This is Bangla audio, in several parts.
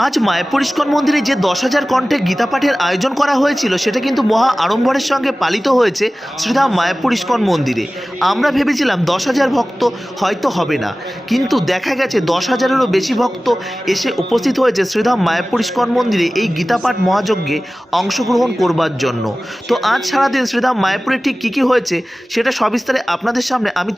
আজ মায়াপুর ইস্কন মন্দিরে যে দশ হাজার কণ্ঠে গীতা পাঠের আয়োজন করা হয়েছিল, সেটা কিন্তু মহা আড়ম্বরের সঙ্গে পালিত হয়েছে শ্রীধাম মায়াপুর ইস্কন মন্দিরে। আমরা ভেবেছিলাম দশ হাজার ভক্ত হয়তো হবে না, কিন্তু দেখা গেছে দশ হাজারেরও বেশি ভক্ত এসে উপস্থিত হয়েছে শ্রীধাম মায়াপুর ইস্কন মন্দিরে এই গীতাপাঠ মহাযজ্ঞে অংশগ্রহণ করবার জন্য। তো আজ সারাদিন শ্রীধাম মায়াপুরে ঠিক কী কী হয়েছে, সেটা সবিস্তারে আপনাদের সামনে আমি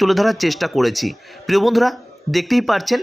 তুলে ধরার চেষ্টা করেছি। প্রিয় বন্ধুরা দেখতেই পারছেন,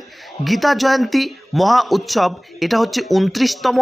গীতা জয়ন্তী মহা উৎসব, এটা হচ্ছে উনত্রিশতম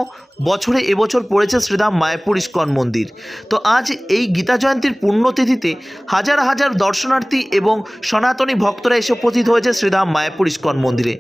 বছরে এবছর পড়েছে শ্রীধাম মায়াপুর ইস্কন মন্দির। তো আজ এই গীতা জয়ন্তীর পুণ্যতিথিতে হাজার হাজার দর্শনার্থী এবং সনাতনী ভক্তরা এসে উপস্থিত হয়েছে শ্রীধাম মায়াপুর ইস্কন মন্দিরে।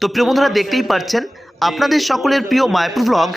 তো প্রিয় বন্ধুরা, দেখতেই পাচ্ছেন আপনাদের সকলের প্রিয় মায়াপুর ব্লগ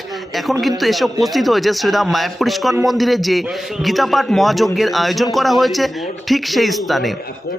এখন কিন্তু এসে উপস্থিত হয়েছে শ্রীধাম মায়াপুর ইস্কন মন্দিরে যে গীতাপাঠ মহাযজ্ঞের আয়োজন করা হয়েছে ঠিক সেই স্থানে।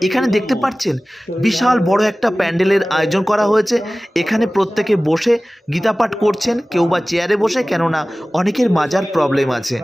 এখানে দেখতে পাচ্ছেন, বিশাল বড় একটা প্যান্ডেলের আয়োজন করা হয়েছে। এখানে প্রত্যেকে বসে গীতাপাঠ করছেন, কেউ বা চেয়ারে বসে, কেননা অনেকের মাজার প্রবলেম আছে।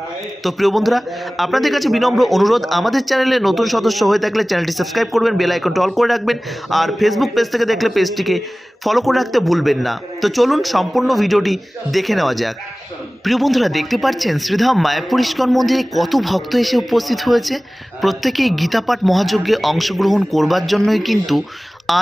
তো প্রিয় বন্ধুরা, আপনাদের কাছে বিনম্র অনুরোধ, আমাদের চ্যানেলে নতুন সদস্য হয়ে থাকলে চ্যানেলটি সাবস্ক্রাইব করবেন, বেল অল করে রাখবেন, আর ফেসবুক পেজ থেকে দেখলে পেজটিকে ফলো করে রাখতে ভুলবেন না। তো চলুন সম্পূর্ণ ভিডিওটি দেখে নেওয়া যাক। প্রিয় বন্ধুরা, দেখতে পাচ্ছেন শ্রীধাম মায়াপুর ইস্কন মন্দিরে কত ভক্ত এসে উপস্থিত হয়েছে। প্রত্যেকেই গীতাপাঠ মহাযজ্ঞে অংশগ্রহণ করবার জন্যই কিন্তু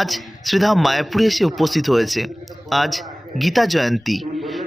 আজ শ্রীধাম মায়াপুরে এসে উপস্থিত হয়েছে। আজ গীতা জয়ন্তী।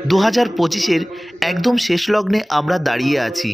দু হাজার পঁচিশের একদম শেষ লগ্নে আমরা দাঁড়িয়ে আছি।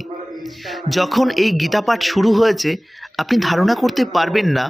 যখন এই গীতাপাঠ শুরু হয়েছে, আপনি ধারণা করতে পারবেন না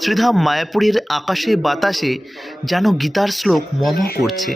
শ্রীধাম মায়াপুরের আকাশে বাতাসে যেন গীতার শ্লোক মম করছে।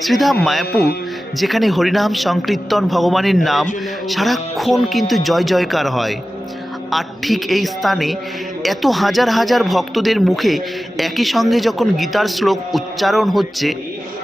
শ্রীধাম মায়াপুর, যেখানে হরিনাম সংকীর্তন ভগবানের নাম, সারাক্ষণ কিন্তু জয় জয়কার হয়। আর ঠিক এই স্থানে এত হাজার হাজার ভক্তদের মুখে একই সঙ্গে যখন গীতার শ্লোক উচ্চারণ হচ্ছে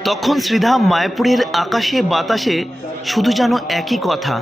তখন শ্রীধাম মায়াপুরের আকাশে বাতাসে শুধু যেন একই কথা,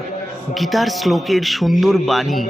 গীতার শ্লোকের সুন্দর বাণী,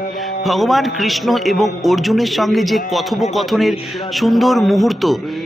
ভগবান কৃষ্ণ এবং অর্জুনের সঙ্গে যে কথোপকথনের সুন্দর মুহূর্ত,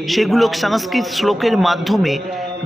সেগুলো সংস্কৃত শ্লোকের মাধ্যমে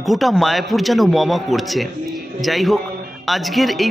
গোটা মায়াপুর যেন মমা করছে। যাই হোক, আজকের এই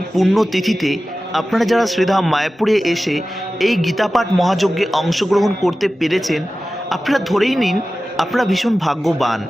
তিথিতে আপনারা যারা শ্রীধাম মায়াপুরে এসে এই গীতাপাঠ মহাযজ্ঞে অংশগ্রহণ করতে পেরেছেন, আপনারা ধরেই নিন, আপনারা ভীষণ ভাগ্যবান।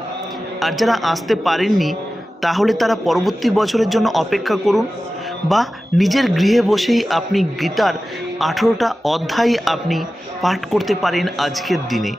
আর যারা আসতে পারেননি, তাহলে তারা পরবর্তী বছরের জন্য অপেক্ষা করুন বা নিজের গৃহে বসেই আপনি গীতার আঠেরোটা অধ্যায় আপনি পাঠ করতে পারেন আজকের দিনে।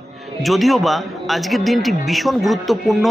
যদিও বা আজকের দিনটি ভীষণ গুরুত্বপূর্ণ,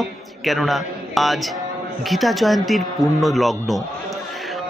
কেননা আজ গীতা জয়ন্তীর পূর্ণ লগ্ন।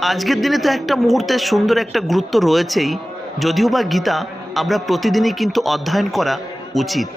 আজকের দিনে তো একটা মুহূর্তের সুন্দর একটা গুরুত্ব রয়েছেই, যদিও বা গীতা আমরা প্রতিদিনই কিন্তু অধ্যয়ন করা উচিত।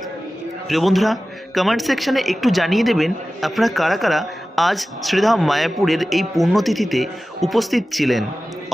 প্রিয় বন্ধুরা কমেন্ট সেকশনে একটু জানিয়ে দেবেন, আপনারা কারা কারা আজ শ্রীধাম মায়াপুরের এই পুণ্যতিথিতে উপস্থিত ছিলেন?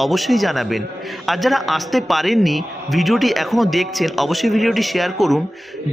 অবশ্যই জানাবেন। আর যারা আসতে পারেননি, ভিডিওটি এখনও দেখছেন, অবশ্যই ভিডিওটি শেয়ার করুন,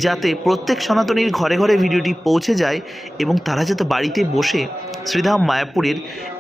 যাতে প্রত্যেক সনাতনীর ঘরে ঘরে ভিডিওটি পৌঁছে যায় এবং তারা যাতে বাড়িতে বসে শ্রীধাম মায়াপুরের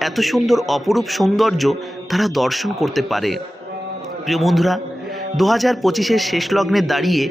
এত সুন্দর, অপরূপ সৌন্দর্য তারা দর্শন করতে পারে। প্রিয় বন্ধুরা, দু হাজার পঁচিশের শেষ লগ্নে দাঁড়িয়ে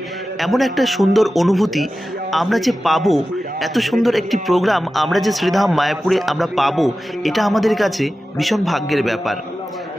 এমন একটা সুন্দর অনুভূতি আমরা যে পাবো, এত সুন্দর একটি প্রোগ্রাম, আমরা যে শ্রীধাম মায়াপুরে আমরা পাবো, এটা আমাদের কাছে ভীষণ ভাগ্যের ব্যাপার।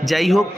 যাই হোক,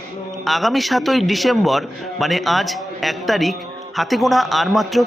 আগামী সাতই ডিসেম্বর মানে আজ এক তারিখ, হাতে গোনা আর মাত্র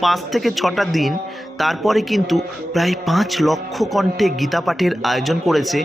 পাঁচ থেকে ছটা দিন, তারপরে কিন্তু প্রায় পাঁচ লক্ষ কণ্ঠে গীতাপাঠের আয়োজন করেছে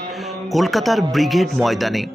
কলকাতার ব্রিগেড ময়দানে।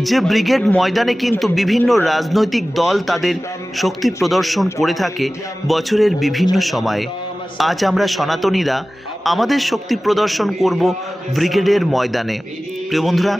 যে ব্রিগেড ময়দানে কিন্তু বিভিন্ন রাজনৈতিক দল তাদের শক্তি প্রদর্শন করে থাকে বছরের বিভিন্ন সময়ে। আজ আমরা সনাতনীরা আমাদের শক্তি প্রদর্শন করব ব্রিগেডের ময়দানে। প্রিয় বন্ধুরা,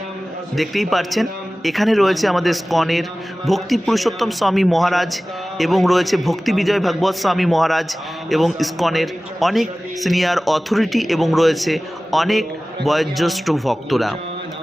দেখতেই পারছেন, এখানে রয়েছে আমাদের স্কনের ভক্তি পুরুষোত্তম স্বামী মহারাজ এবং রয়েছে ভক্তি বিজয় ভাগবত স্বামী মহারাজ এবং স্কনের অনেক সিনিয়র অথরিটি এবং রয়েছে অনেক বয়োজ্যেষ্ঠ ভক্তরা।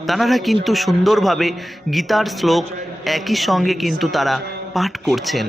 তাঁরা কিন্তু সুন্দরভাবে গীতার শ্লোক একই সঙ্গে কিন্তু তারা পাঠ করছেন।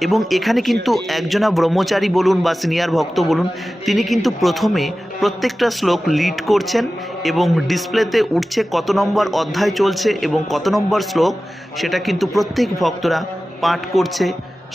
এবং এখানে কিন্তু একজনা ব্রহ্মচারী বলুন বা সিনিয়র ভক্ত বলুন, তিনি কিন্তু প্রথমে প্রত্যেকটা শ্লোক লিড করছেন এবং ডিসপ্লেতে উঠছে কত নম্বর অধ্যায় চলছে এবং কত নম্বর শ্লোক, সেটা কিন্তু প্রত্যেক ভক্তরা পাঠ করছে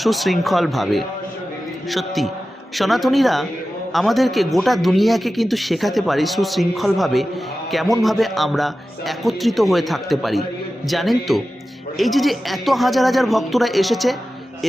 সুশৃঙ্খলভাবে। সত্যি, সনাতনীরা আমাদেরকে গোটা দুনিয়াকে কিন্তু শেখাতে পারি সুশৃঙ্খলভাবে কেমনভাবে আমরা একত্রিত হয়ে থাকতে পারি। জানেন তো, এই যে যে এত হাজার হাজার ভক্তরা এসেছে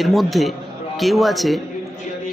এর মধ্যে কেউ আছে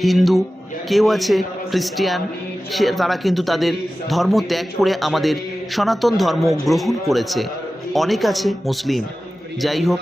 হিন্দু, কেউ আছে খ্রিস্টিয়ান, সে তারা কিন্তু তাদের ধর্ম ত্যাগ করে আমাদের সনাতন ধর্ম গ্রহণ করেছে। অনেক আছে মুসলিম। যাই হোক,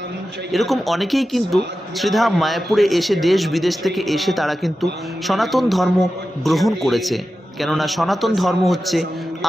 এরকম অনেকেই কিন্তু শ্রীধাম মায়াপুরে এসে দেশ বিদেশ থেকে এসে তারা কিন্তু সনাতন ধর্ম গ্রহণ করেছে। কেননা সনাতন ধর্ম হচ্ছে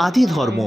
আদি ধর্ম।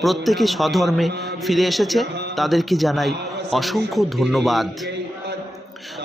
প্রত্যেকে স্বধর্মে ফিরে এসেছে। তাদেরকে জানাই অসংখ্য ধন্যবাদ।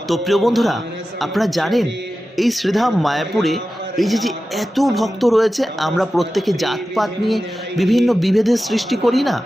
তো প্রিয় বন্ধুরা, আপনারা জানেন, এই শ্রীধাম মায়াপুরে এই যে যে এত ভক্ত রয়েছে, আমরা প্রত্যেকে জাতপাত নিয়ে বিভিন্ন বিভেদের সৃষ্টি করি না?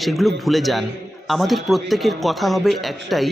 সেগুলো ভুলে যান। আমাদের প্রত্যেকের কথা হবে একটাই,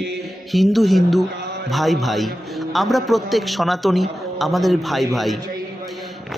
হিন্দু হিন্দু, ভাই ভাই। আমরা প্রত্যেক সনাতনী, আমাদের ভাই ভাই।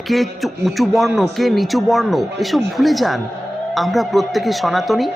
কে উঁচু বর্ণ, কে নিচু বর্ণ, এসব ভুলে যান। আমরা প্রত্যেকে সনাতনী,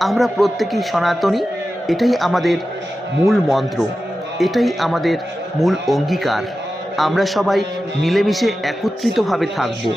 আমরা প্রত্যেকেই সনাতনী, এটাই আমাদের মূল মন্ত্র। এটাই আমাদের মূল অঙ্গীকার। আমরা সবাই মিলেমিশে একত্রিতভাবে থাকব।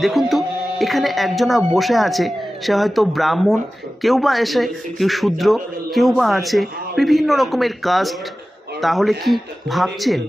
দেখুন তো, এখানে একজনা বসে আছে, সে হয়তো ব্রাহ্মণ, কেউ বা এসে, কেউ শূদ্র, কেউ বা আছে, বিভিন্ন রকমের কাস্ট। তাহলে কি ভাবছেন?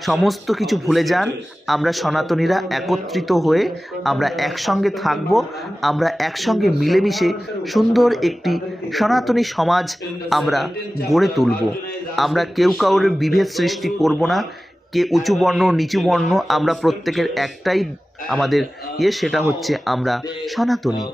সমস্ত কিছু ভুলে যান, আমরা সনাতনীরা একত্রিত হয়ে আমরা একসঙ্গে থাকব, আমরা একসঙ্গে মিলেমিশে সুন্দর একটি সনাতনী সমাজ আমরা গড়ে তুলব। আমরা কেউ কাউরের বিভেদ সৃষ্টি করব না, কে উঁচু বর্ণ, নিচু বর্ণ, আমরা প্রত্যেকের একটাই আমাদের ইয়ে সেটা হচ্ছে আমরা সনাতনী।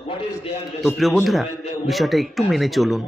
তো প্রিয় বন্ধুরা, বিষয়টা একটু মেনে চলুন।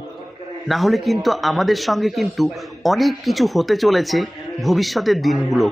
না হলে কিন্তু আমাদের সঙ্গে কিন্তু অনেক কিছু হতে চলেছে ভবিষ্যতের দিনগুলো।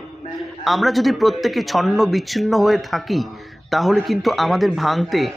আমরা যদি প্রত্যেকে ছন্ন বিচ্ছিন্ন হয়ে থাকি, তাহলে কিন্তু আমাদের ভাঙতে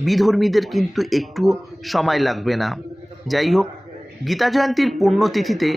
বিধর্মীদের কিন্তু একটুও সময় লাগবে না। যাই হোক, গীতা জয়ন্তীর পুণ্যতিথিতে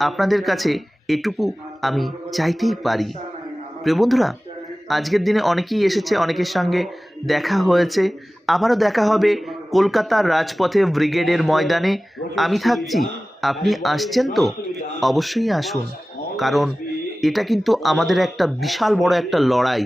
আপনাদের কাছে এটুকু আমি চাইতেই পারি। প্রিয় বন্ধুরা, আজকের দিনে অনেকেই এসেছে, অনেকের সঙ্গে দেখা হয়েছে। আবারও দেখা হবে কলকাতার রাজপথে ব্রিগেডের ময়দানে। আমি থাকছি। আপনি আসছেন তো? অবশ্যই আসুন। কারণ এটা কিন্তু আমাদের একটা বিশাল বড় একটা লড়াই।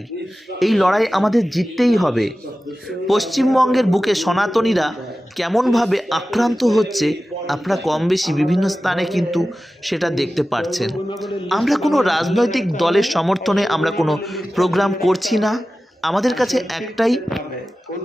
এই লড়াই আমাদের জিততেই হবে। পশ্চিমবঙ্গের বুকে সনাতনীরা কেমনভাবে আক্রান্ত হচ্ছে, আপনারা কম বেশি বিভিন্ন স্থানে কিন্তু সেটা দেখতে পাচ্ছেন আমরা কোনো রাজনৈতিক দলের সমর্থনে আমরা কোনো প্রোগ্রাম করছি না। আমাদের কাছে একটাই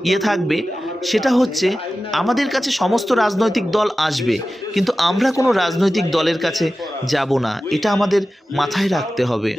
ইয়ে থাকবে সেটা হচ্ছে, আমাদের কাছে সমস্ত রাজনৈতিক দল আসবে, কিন্তু আমরা কোনো রাজনৈতিক দলের কাছে যাব না। এটা আমাদের মাথায় রাখতে হবে।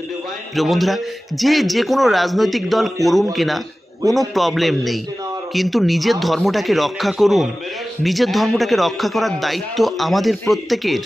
প্রিয় বন্ধুরা, যে যে কোনো রাজনৈতিক দল করুন কিনা, কোনো প্রবলেম নেই। কিন্তু নিজের ধর্মটাকে রক্ষা করুন। নিজের ধর্মটাকে রক্ষা করার দায়িত্ব আমাদের প্রত্যেকের।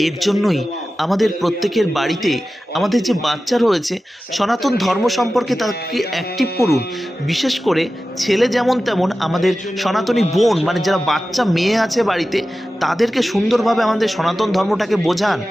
এর জন্যই আমাদের প্রত্যেকের বাড়িতে আমাদের যে বাচ্চা রয়েছে, সনাতন ধর্ম সম্পর্কে তাকে অ্যাক্টিভ করুন। বিশেষ করে ছেলে যেমন তেমন আমাদের সনাতনী বোন মানে যারা বাচ্চা মেয়ে আছে বাড়িতে, তাদেরকে সুন্দরভাবে আমাদের সনাতন ধর্মটাকে বোঝান।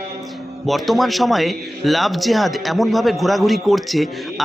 বর্তমান সময়ে লাভ জেহাদ এমনভাবে ঘোরাঘুরি করছে,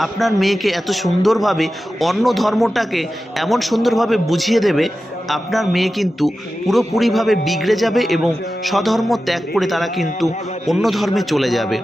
আপনার মেয়েকে এত সুন্দরভাবে, অন্য ধর্মটাকে এমন সুন্দরভাবে বুঝিয়ে দেবে, আপনার মেয়ে কিন্তু পুরোপুরিভাবে বিগড়ে যাবে এবং স্বধর্ম ত্যাগ করে তারা কিন্তু অন্য ধর্মে চলে যাবে।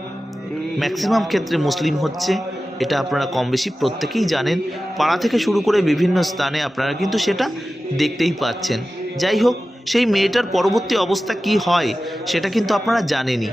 ম্যাক্সিমাম ক্ষেত্রে মুসলিম হচ্ছে, এটা আপনারা কম বেশি প্রত্যেকেই জানেন। পাড়া থেকে শুরু করে বিভিন্ন স্থানে আপনারা কিন্তু সেটা দেখতেই পাচ্ছেন। যাই হোক, সেই মেয়েটার পরবর্তী অবস্থা কি হয়, সেটা কিন্তু আপনারা জানেনই।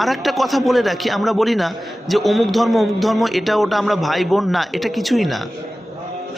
আর একটা কথা বলে রাখি, আমরা বলি না যে অমুক ধর্ম অমুক ধর্ম, এটা ওটা আমরা ভাই বোন না, এটা কিছুই না।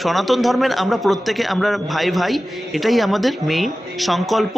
সনাতন ধর্মের আমরা প্রত্যেকে আমরা ভাই ভাই, এটাই আমাদের মেইন সংকল্প।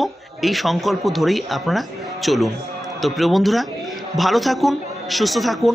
এই সংকল্প ধরেই আপনারা চলুন। তো প্রিয় বন্ধুরা, ভালো থাকুন, সুস্থ থাকুন,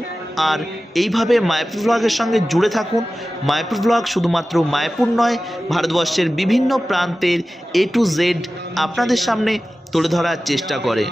আর এইভাবে মায়াপুর ব্লগের সঙ্গে জুড়ে থাকুন। মায়াপুর ব্লগ শুধুমাত্র মায়াপুর নয়, ভারতবর্ষের বিভিন্ন প্রান্তের এ টু জেড আপনাদের সামনে তুলে ধরার চেষ্টা করে।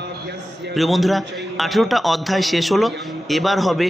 প্রিয় বন্ধুরা, আঠেরোটা অধ্যায় শেষ হলো। এবার হবে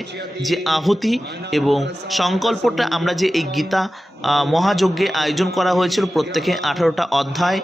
যে আহুতি এবং সংকল্পটা আমরা যে এই গীতা মহাযজ্ঞে আয়োজন করা হয়েছিল, প্রত্যেকে আঠেরোটা অধ্যায়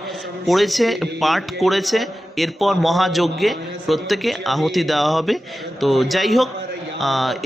পড়েছে, পাঠ করেছে। এরপর মহাযজ্ঞে প্রত্যেকে আহুতি দেওয়া হবে। তো যাই হোক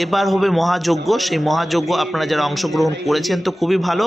এবার হবে মহাযজ্ঞ। সেই মহাযজ্ঞ আপনারা যারা অংশগ্রহণ করেছেন তো খুবই ভালো।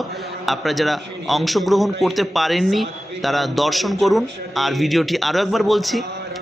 আপনারা যারা অংশগ্রহণ করতে পারেননি, তারা দর্শন করুন। আর ভিডিওটি আরও একবার বলছি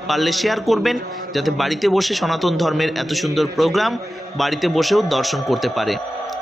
পারলে শেয়ার করবেন, যাতে বাড়িতে বসে সনাতন ধর্মের এত সুন্দর প্রোগ্রাম বাড়িতে বসেও দর্শন করতে পারে।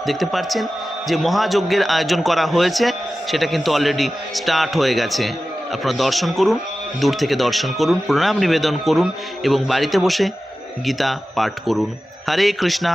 দেখতে পাচ্ছেন যে মহাযজ্ঞের আয়োজন করা হয়েছে, সেটা কিন্তু অলরেডি স্টার্ট হয়ে গেছে। আপনারা দর্শন করুন, দূর থেকে দর্শন করুন, প্রণাম নিবেদন করুন এবং বাড়িতে বসে গীতা পাঠ করুন। হরে কৃষ্ণা,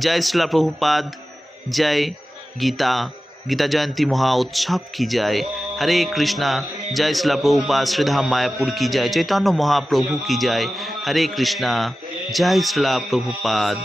জয় শ্রীলা প্রভুপাদ, জয় গীতা। গীতা জয়ন্তী মহা উৎসব কি যায় হরে কৃষ্ণা, জয় শিলা প্রভুপা শ্রীধাম মায়াপুর কি যায় চৈতন্য মহাপ্রভু কি যায় হরে কৃষ্ণা, জয় শিলা প্রভুপাদ